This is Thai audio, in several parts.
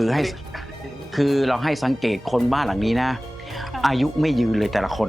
คือให้คือเราให้สังเกตคนบ้านหลังนี้นะ อายุไม่ยืนเลยแต่ละคน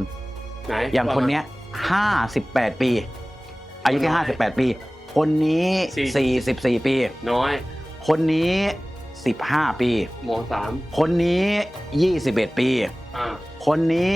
ไหนอย่างคนเนี้ยห้าสิบแปดปี อายุแค่ห้าสิบแปดปี คนนี้สี่สิบสี่ปี น้อยคนนี้สิบห้าปี หมอสามคนนี้ยี่สิบเอ็ดปี อ่าคนนี้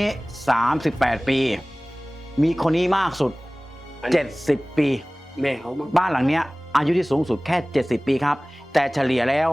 สามสิบแปดปี มีคนนี้มากสุดอันเจ็ดสิบปี แม่เขามั้งบ้านหลังเนี้ยอายุที่สูงสุดแค่ 70 ปีครับ แต่เฉลี่ยแล้ว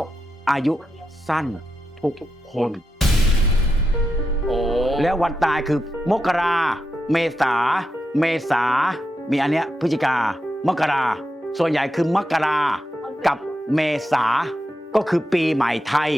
อายุ สั้นทุกคน โอ้แล้ววันตายคือมกรา เมษา เมษา มีอันเนี้ยพฤศจิกา มกรา ส่วนใหญ่คือมกรากับเมษา ก็คือปีใหม่ไทย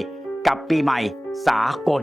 กับปีใหม่สากล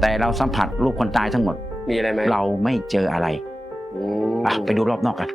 แต่เราสัมผัสรูปคนตายทั้งหมด มีอะไรไหมเราไม่เจออะไรอืมอะไปดูรอบนอกกัน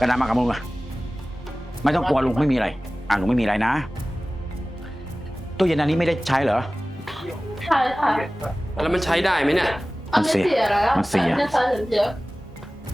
กระดานมากับมึงอะไม่ต้องกลัวลุงไม่มีอะไร อ่าลุงไม่มีอะไรนะ ตู้เย็นอันนี้ไม่ได้ใช้เหรอ ใช่ค่ะแล้วมันใช้ได้ไหมเนี่ยอันนี้เสียแล้วมันเสียอันนี้ใช้เสีย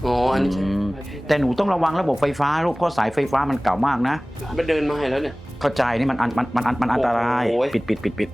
อ๋อ อันนี้อืม แต่หนูต้องระวังระบบไฟฟ้าลูกเพราะสายไฟฟ้ามันเก่ามากนะ มันเดินมาให้แล้วเนี่ย เข้าใจนี่มันอันมันมันมันมันอันตราย โอ้ยปิดปิดปิดปิด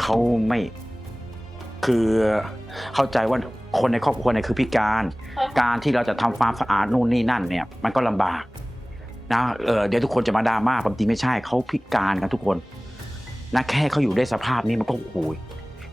เขาไม่ คือเข้าใจว่าคนในครอบครัวเนี่ยคือพิการ การที่เราจะทำความสะอาดนู่นนี่นั่นเนี่ยมันก็ลำบากนะเออเดี๋ยวทุกคนจะมาดราม่าความจริงไม่ใช่เขาพิการกันทุกคนนะแค่เขาอยู่ได้สภาพนี้มันก็โอ้โห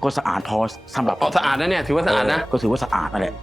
ก็สะอาดพอสำหรับอ๋อสะอาดนะเนี่ยถือว่าสะอาดนะเก็ถือว่าสะอาดนั่นแหละ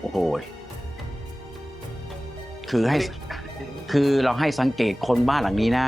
โอ้โหคือให้คือเราให้สังเกตคนบ้านหลังนี้นะ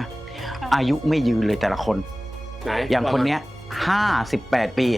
อายุไม่ยืนเลยแต่ละคน ไหนอย่างคนเนี้ยห้าสิบแปดปี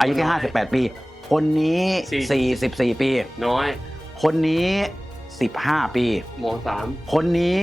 อายุแค่ห้าสิบแปดปี คนนี้สี่สิบสี่ปี น้อย คนนี้สิบห้าปี หมอสามคนนี้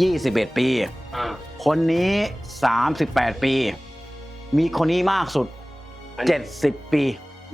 ยี่สิบเอ็ดปี อ่า คนนี้สามสิบแปดปี มีคนนี้มากสุดอันเจ็ดสิบปี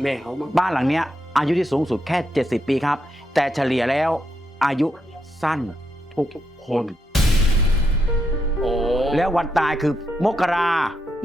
แม่เขามั้งบ้านหลังเนี้ยอายุที่สูงสุดแค่เจ็ดสิบปีครับ แต่เฉลี่ยแล้วอายุสั้นทุกคนโอ้ แล้ววันตายคือมกรา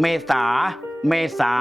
เมษา เมษา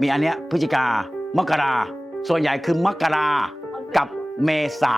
มีอันเนี้ยพฤศจิกามกรา ส่วนใหญ่คือมกรากับเมษา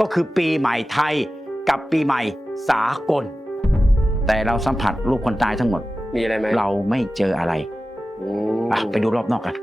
ก็คือปีใหม่ไทย กับปีใหม่สากล แต่เราสัมผัสรูปคนตายทั้งหมด มีอะไรไหมเราไม่เจออะไรอืมอะไปดูรอบนอกกัน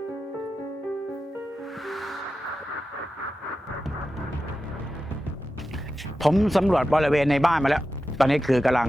ผมสำรวจบริเวณในบ้านมาแล้ว ตอนนี้คือกำลัง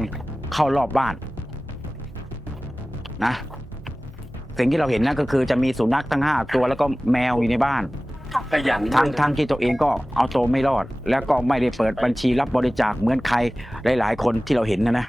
เข้ารอบบ้าน นะสิ่งที่เราเห็นนั่นก็คือจะมีสุนัขทั้งห้าตัวแล้วก็แมวอยู่ในบ้านขยันทางทางที่ตัวเองก็เอาตัวไม่รอด แล้วก็ไม่ได้เปิดบัญชีรับบริจาคเหมือนใครหลาย ๆ คนที่เราเห็นนะนะ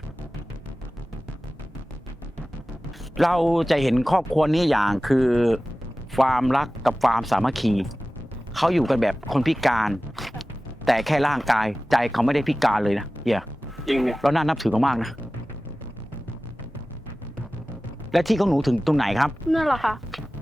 เราจะเห็นครอบครัวนี้อย่างคือความรักกับความสามัคคีเขาอยู่กันแบบคนพิการ แต่แค่ร่างกายใจเขาไม่ได้พิการเลยนะเฮียจริงเนี่ยเราน่านับถือเขามากนะ และที่ของหนูถึงตรงไหนครับ นั่นแหละค่ะ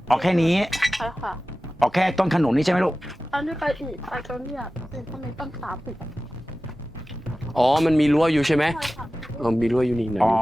ออกแค่นี้ ใช่ค่ะออกแค่ต้นขนุนนี้ใช่ไหมลูก อันนี้ไปอีกไปจนเนี่ยอีกต้นนี้ต้นสามปีอ๋อ มันมีรั้วอยู่ใช่ไหมใช่ค่ะเออมีรั้วอยู่นี่นะอ๋อ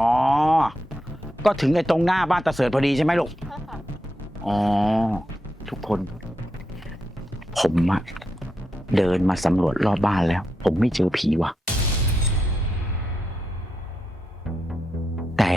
ก็ถึงไอ้ตรงหน้าบ้านตาเสิร์ตพอดีใช่ไหมลูก ใช่ค่ะอ๋อ ทุกคน ผมอะเดินมาสำรวจรอบบ้านแล้ว ผมไม่เจอผีว่ะ แต่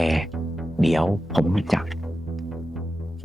เดี๋ยวผมจะ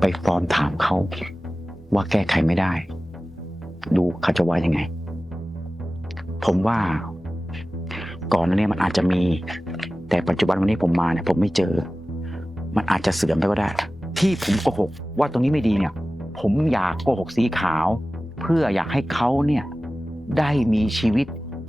ไปฟอร์มถามเขาว่าแก้ไขไม่ได้ ดูเขาจะว่ายังไง ผมว่าก่อนหน้านี้มันอาจจะมี แต่ปัจจุบันวันนี้ผมมาเนี่ยผมไม่เจอ มันอาจจะเสื่อมไปก็ได้ ที่ผมโกหกว่าตรงนี้ไม่ดีเนี่ย ผมอยากโกหกสีขาว เพื่ออยากให้เขาเนี่ยได้มีชีวิต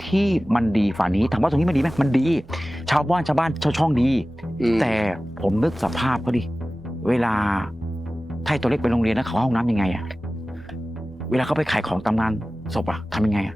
ที่มันดีฝ่านี้ถามว่าตรงนี้มันดีไหมมันดี ชาวบ้านชาวบ้านชาวช่องดีอืมแต่ผมนึกสภาพเขาดิเวลาถ้าให้ตัวเล็กไปโรงเรียนแล้วเขาเข้าห้องน้ำยังไงอะเวลาเขาไปขายของตามงานศพอะทำยังไงอะ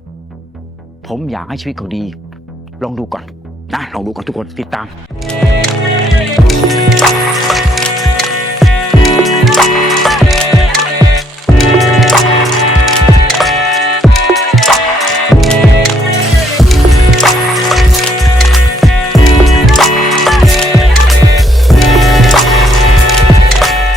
ผมอยากให้ชีวิตเขาดี ลองดูก่อนนะลองดูก่อนทุกคนติดตามใ